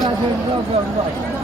Rasulullah.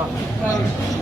Oh. Um.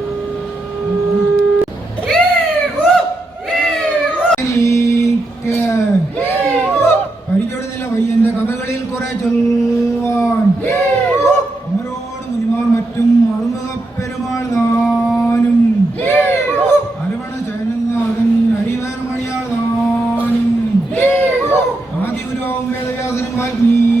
Bye.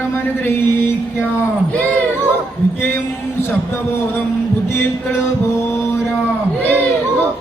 അനുഗ്രഹിക്കാം വിദ്യയും ശബ്ദബോധം ബുദ്ധിയിൽ തെളിവ് പോരാ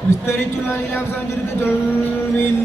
വിസ്തരിച്ചുള്ള ലീലാവസാനം ചുരുക്കി ചൊൽവിൻ.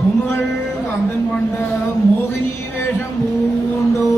ഭൂമുകൾ കാന്തൻ പണ്ട് മോഹിനി വേഷം പൂണ്ടു.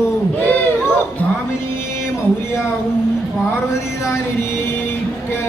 കാമിനി മൗലിയാകും പാർവതി താനിരിക്കെ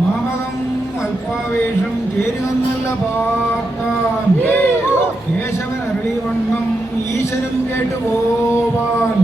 മാമകം അല്പാവേഷം ചേരുവെന്നല്ല പാർത്താൻ കേട്ടുപോവാൻ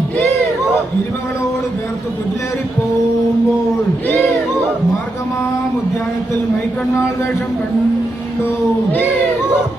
ഇരുമകളോട് ചേർത്ത് കുറ്റിലേറി പോകുമ്പോൾ മാർഗമാം ഉദ്യാനത്തിൽ മൈക്കണ്ണാൾ വേഷം കണ്ടു.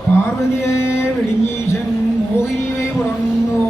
പാർവതിയെ വിളിങ്ങീശൻ മോഹിനിയെ ഉണർന്നു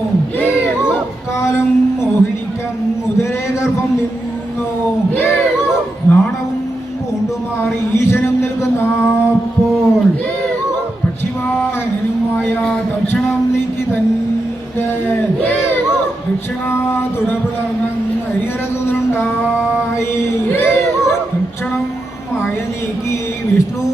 കാലം മോഹിനിക്കം ഉദരേ ഗർഭം നിന്നു. നാണവും പൂണ്ടുമാറി ഈശനും നിൽക്കുന്നപ്പോൾ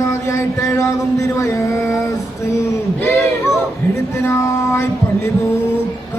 ഓരാണ്ടാതിയായിട്ട് ഏഴാകും തിരുവയസ്സിൽ. എഴുത്തിനായി പള്ളി പൂക്ക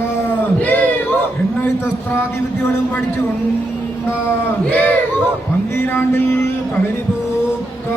എണ്ണഴുത്തസ്ത്രാതിവിദ്യകളും പഠിച്ചുകൊണ്ട്. പന്തിരാണ്ടിൽ കളരി പൂക്ക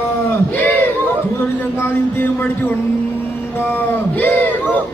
ചൂതടി ചങ്കാദിത്യം പഠിച്ചുകൊണ്ട്.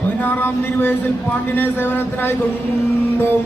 പതിനാറാം തിരുവയസ്സിൽ പാണ്ഡിനെ സേവനത്തിനായി കൊണ്ടും.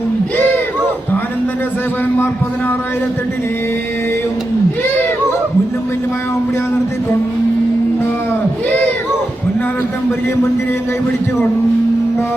താനന്ദന്റെ സേവനന്മാർ സേവകന്മാർ പരിചയം പുഞ്ചിരിയും കൈപിടിച്ചുകൊണ്ട്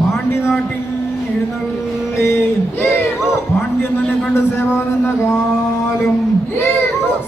പാണ്ഡ്യനാട്ടിൽ എഴുന്നള്ളി. പാണ്ഡ്യൻ തന്നെ കണ്ട് സേവ നിന്ന കാലം.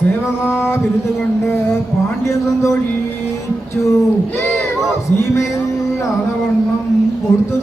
സേവകാ ബിരുദ് കണ്ട് പാണ്ഡ്യൻ സന്തോഷിച്ചു. സീമയിൽ അതവണ്ണം കൊടുത്തു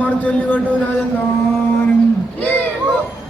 ആക്കമോട് വൈദ്യന്മാർ ചൊല്ലി കേട്ടു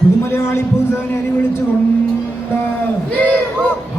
പുതുമലയാളി പൂസനെ വിളിച്ചുകൊണ്ട്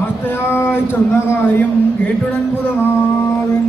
ആസ്തയായി ചെന്ന കാര്യം കേട്ടുടൻ പുതനാഥൻ.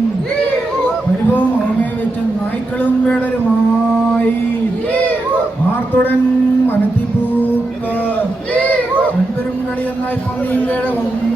പരിഭവമേ വെച്ച നായ്ക്കളും വേടരുമായി. ആർത്തുടൻ മനത്തിപ്പൂക്ക അൻപരും കളിയെന്നായി പന്നിയും വേട വന്ന്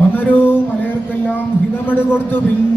വന്നൊരു മലയർക്കെല്ലാം ഹിതമെട് കൊടുത്തു പിന്നെ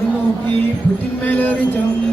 ചുവട് നോക്കി പുറ്റിന്മേലേറി ചെന്ന്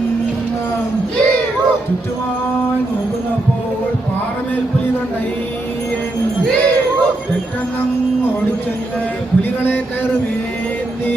ചുറ്റുമായി നോക്കുന്നപ്പോൾ പാറമേൽ പുലി കണ്ടയ്യൻ പെട്ടെന്നങ്ങ് ഓടിച്ചെന്ന് പുലികളെ കയറുമേന്തി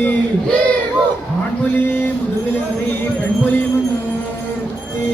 ആൺപുലി മുതുകിലേറി പെൺപുലി നിർത്തി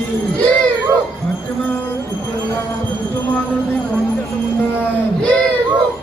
മറ്റുമാ കുട്ടികളെല്ലാം ചുറ്റുമാ നിർത്തിക്കൊണ്ട്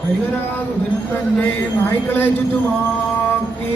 ഹരിഹരാസുരൻ തന്നെ നായ്ക്കളെ ചുറ്റുമാക്കി.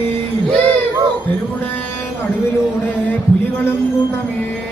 തെരുവുടെ നടുവിലൂടെ പുലികളും കൂട്ടമേറ്റ്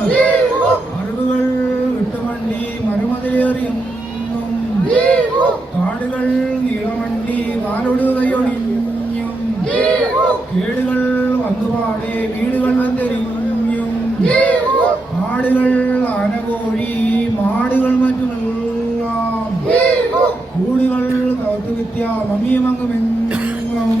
മങ്ങിയമങ്ങുമെങ്ങും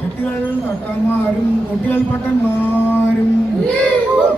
കെട്ടുകൾ തട്ടന്മാരും കുട്ടികൾ പട്ടന്മാരും.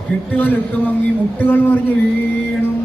കെട്ടുകൾ ഇട്ടുമങ്ങി മുട്ടുകൾ മറിഞ്ഞു വീണും.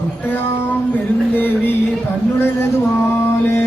കുട്ടയാം വരും ദേവി തന്നുടേതുപോലെ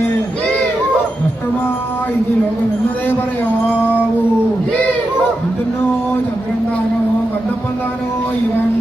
നഷ്ടമായി ഇത് ലോകം എന്നതേ പറയാവൂ. എന്തെന്നോ ചന്ദ്രന്താനോ കണ്ടപ്പന്താനോ ഇവൻ.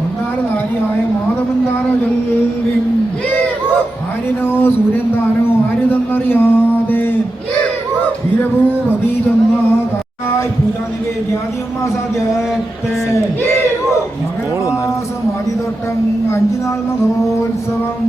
മന്ദാരധാരിയായ മാധവന്താനോ താനോ ചൊല്ലിൻ ആര്യനോ സൂര്യൻ താനോ ആരുതെന്നറിയാതെ വീരഭൂപതി ചെന്ന കായി പൂജാനികെ വ്യാധിയമ്മ സാധ്യത്തെ മകരമാസം ആദിതൊട്ടം അഞ്ചു നാൾ മഹോത്സവം.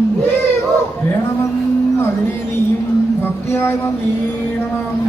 വേണമെന്ന് അതിനെ നീയും ഭക്തിയായി വന്നിടണം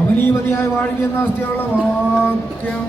അവനീപതിയായി വാഴുകയെന്ന അസ്ഥിയുള്ള വാക്യം.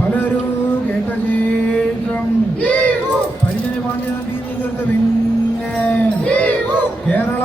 പലരും കേട്ട ശേഷം. പരിചയ പാണ്ഡ്യ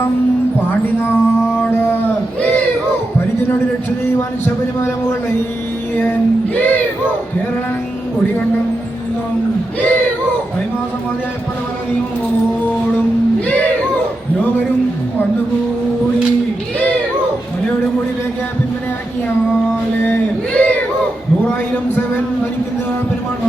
കേരളം പാണ്ടിനാട് പരിചനോട് രക്ഷ ചെയ്യുവാൻ ശബരിമല മുകളയ്യൻ കേരളം പല പല നിയമങ്ങളോടും യോഗരും വന്നുകൂടി. മലയുടെ മുടിയിലേക്ക് പിന്മനയാക്കിയാലേ നൂറായിരം സെവൻ ഭരിക്കുന്ന പെരുമാൾ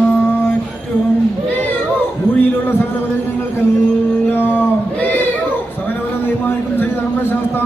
ഭൂമിയിലുള്ള സകല വചനങ്ങൾക്കെല്ലാം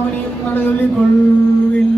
ധർമ്മശാസ്താവിനെയും നടയൊല്ലിക്കൊള്ളുവിൻ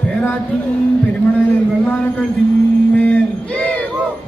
പേരാറ്റിൻ പെരുമണലിൽ വെള്ളാനക്കൾ തിന്മേൽ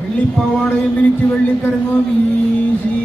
വെള്ളിപ്പാവാടയിൽ വിരിച്ച് വെള്ളിക്കരങ്ങോ വീശി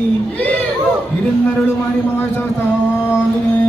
ഇരുന്നരുളുമാരി മഹാശാസ്താവിനെ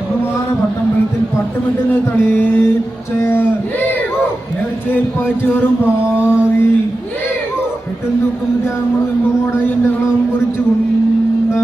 ബഹുമാന പട്ടമ്പലത്തിൽ പട്ടുമിട്ടുന്ന തളേച്ച് നേർച്ചയിൽ പാച്ചേറും പാവി. കെട്ടും തൂക്കും ത്യാഗങ്ങളും ഇമ്പമോടെ എന്റെ കളവും കുറിച്ചുകൊണ്ട്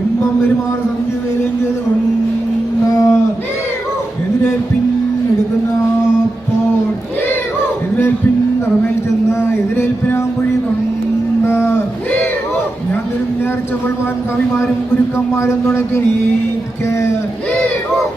ഇമ്പം പെരുമാറ് ചെയ്തുകൊണ്ട് എതിരേൽപ്പിൻ എടുക്കുന്ന അപ്പോൾ എതിരേൽപ്പിൻ തറമേൽ ചെന്ന് എതിരേൽപ്പിനാം കുഴി കൊണ്ട് ഞാൻ തരും നേർച്ച കൊള്ളുവാൻ കവിമാരും ഗുരുക്കന്മാരും തുടക്കി നീക്ക്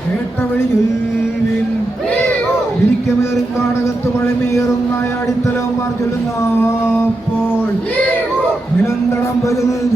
കേട്ട വഴി ചൊല്ലിൻ ഇരിക്കമേറും കാടകത്ത് മഴമേറും നായാടിൻ ദൂതന്മാർ ചൊല്ലുന്നപ്പോൾ നിരന്തരം വരുന്നത്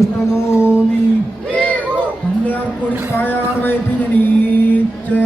ദുഷ്ടനോമി അഞ്ചാർക്കൊടി കായാർ വയറ്റിനീച്ച്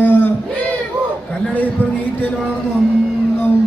കല്ലടയിൽ നീറ്റിൽ വളർന്നു വന്നും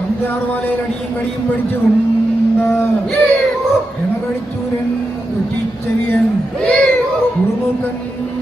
അഞ്ചാറ് വലയിൽ അടിയും കടിയും പഠിച്ചുകൊണ്ട് ഇണകടിച്ചൂരൻ കുറ്റിച്ചെവിയൻ കുറുമുക്കൻ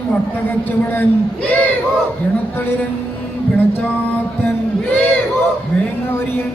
വട്ടകച്ചുവടൻ ഇണത്തളിരൻ പിണച്ചാത്തൻ വേങ്ങവരിയൻ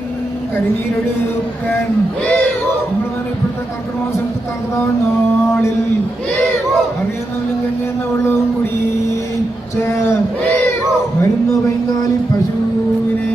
കരിനീരെടുക്കൻ നമ്മൾ മനപ്പെടുത്ത കർക്കമാസത്ത് കർത്താൻ നാളിൽ അറിയുന്നവരും കഴിയുന്ന വെള്ളവും കുടിച്ച് വരുന്നു ബംഗാളി പശുവിനെ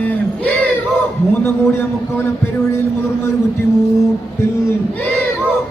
മൂന്ന് കോടി മുക്കവല പെരുവഴിയിൽ മുതിർന്ന ഒരു കുറ്റിമൂട്ടിൽ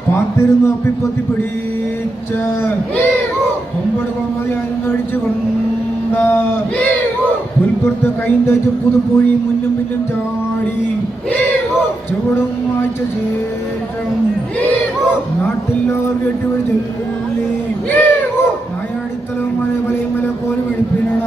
പാത്തിരുന്ന് അപ്പിപ്പത്തി പിടിച്ച് കൊമ്പട് കൊമ്പതി അരുന്നൊഴിച്ചു കൊണ്ട് പുൽപ്പുറത്ത് കൈന്തച്ച് പുതുപ്പൊഴി മുന്നും പിന്നും ചാടി. ചുവടും വായിച്ച ശേഷം കെട്ടിവഴി ചൊല്ലി. നായാടിത്തലവും മഴ വലയും മല പോലും വെളുപ്പിനട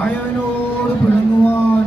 ആയവനോട് പിണങ്ങുവാൻ.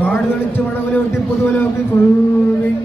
കാട് കളിച്ച് മടവല വെട്ടി പുതുവലാക്കി കൊള്ളുവിൻ.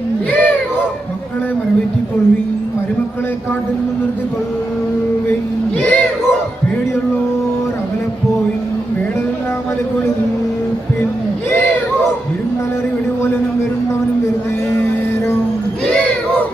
മക്കളെ മരവേറ്റിക്കൊള്ളുവിൻ. മരുമക്കളെ കാട്ടിൽ നിന്ന് നിർത്തിക്കൊള്ളുവിൻ. അകലെപ്പോയിൻ നിൽപ്പിൻ ഇരുണ്ടലറി വെടിപോലനും വരുന്നവനും വരുന്നേരം.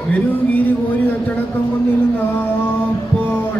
വെരുകീരി കോരി അച്ചടക്കം കൊന്നിരുന്നപ്പോൾ.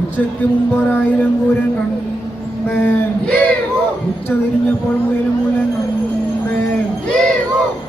ഉച്ചയ്ക്ക് മുമ്പ് ഒരായിരം കൂരൻ കണ്ടേ ഉച്ച തിരിഞ്ഞപ്പോൾ മുയലും മൂലം കണ്ടേ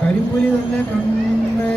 കരിമ്പുലി തന്നെ കണ്ടേ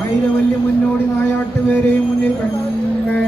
ആയിരം വല്യ മുന്നോടി നായാട്ട് പേരെയും മുന്നിൽ കണ്ടേ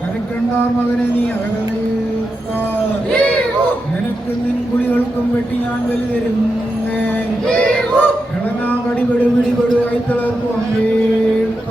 കരക്കണ്ടാർ മകനെ നീ അകലേക്ക നിനക്ക് നിൻ കുളികൾക്കും വെട്ടി ഞാൻ വലുതരുന്നേ കടിപെടു പിടിപെടു കൈത്തളർന്നു വന്നേക്ക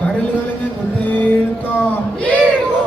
കരൽ കലങ്ങി കുത്തേക്ക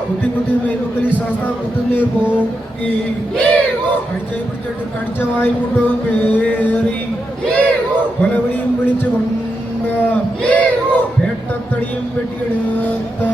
കുത്തി കുത്തി മേൽമുക്കലി ശാസ്ത്ര കുത്തുന്നേ പോക്കി. കടിച്ചായി പിടിച്ചിട്ട് കടിച്ച വായി മുട്ടവും കേറി. കൊലവിളിയും വിളിച്ചു കൊണ്ട് പേട്ടത്തടിയും വെട്ടിയെടുത്ത്.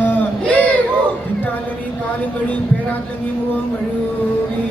ചിറ്റാലങ്ങി കാലും കഴിയും പേരാറ്റങ്ങി മുഖം കഴുകി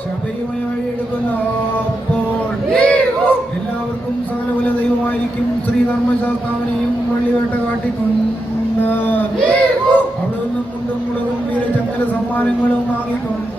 ശബരിമല വഴിയെടുക്കുന്ന എല്ലാവർക്കും സകലകുല ദൈവമായിരിക്കും ശ്രീധർമ്മശാസ്താവിനെയും വള്ളിവേട്ട കാട്ടിക്കൊണ്ട്. അവിടെ നിന്നും കുണ്ടും മുളകും വീരചക്കല സമ്മാനങ്ങളും വാങ്ങിക്കൊണ്ട്.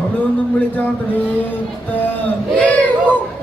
അവിടെ നിന്നും വിളിച്ചാർത്തെടുത്ത്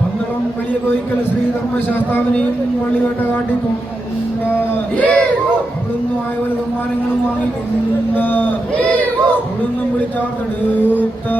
പന്തളം വലിയ കോയിക്കൽ ശ്രീ ധർമ്മശാസ്താവിനെയും വള്ളിവേട്ട കാട്ടിക്കൊണ്ട്. അവിടുന്ന് ആയവല സമ്മാനങ്ങളും വാങ്ങിക്കൊണ്ട് അവിടുന്ന് വിളിച്ചാർത്തെടുത്ത്.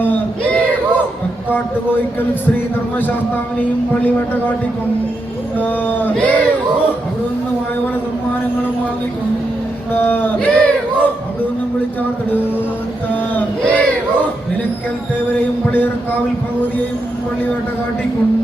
കക്കാട്ട് കോയിക്കൽ ശ്രീധർമ്മശാസ്താവിനെയും പള്ളിവട്ട കാട്ടിക്കൊണ്ട്. അവിടുന്ന് ആയവല സമ്മാനങ്ങളും വാങ്ങിക്കൊണ്ട് അവിടുന്ന് വിളിച്ചാർത്തെടുത്ത്. നിലയ്ക്കൽ തേവരെയും പള്ളിയറക്കാവിൽ ഭഗവതിയെയും പള്ളിവേട്ട കാട്ടിക്കൊണ്ട്.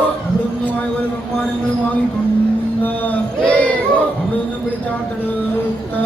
അവിടുന്ന് ആയവല സമ്മാനങ്ങളും വാങ്ങിക്കൊണ്ട് അവിടുന്ന് പിടിച്ചാർത്തെടുത്ത്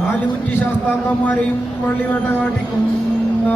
നാലുകുറ്റി ശാസ്താക്കന്മാരെയും പള്ളിവേട്ട കാട്ടിക്കൊണ്ട്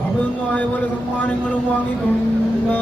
അവിടുന്ന് ആയപോലെ സമ്മാനങ്ങളും വാങ്ങിക്കൊണ്ട്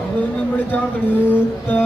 അവിടുന്ന് പിടിച്ചാർത്തെടുത്ത്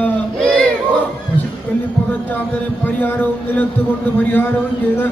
പശുക്കല്ലി പുതച്ചാന്തനെ പരിഹാരവും നിലത്തുകൊണ്ട് പരിഹാരവും ചെയ്ത്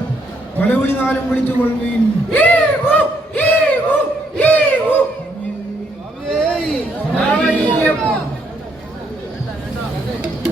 കൊലവിളി നാലും വിളിച്ചു കൊള്ളുകയും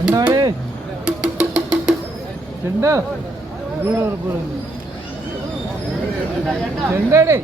ரெண்டாடு ரெண்டா இருபது போகிறாங்க ரெண்டாடு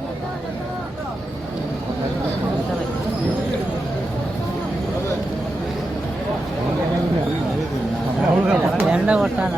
ரெண்டா ஓட்டான்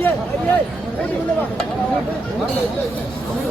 Hey, hey, 何だい?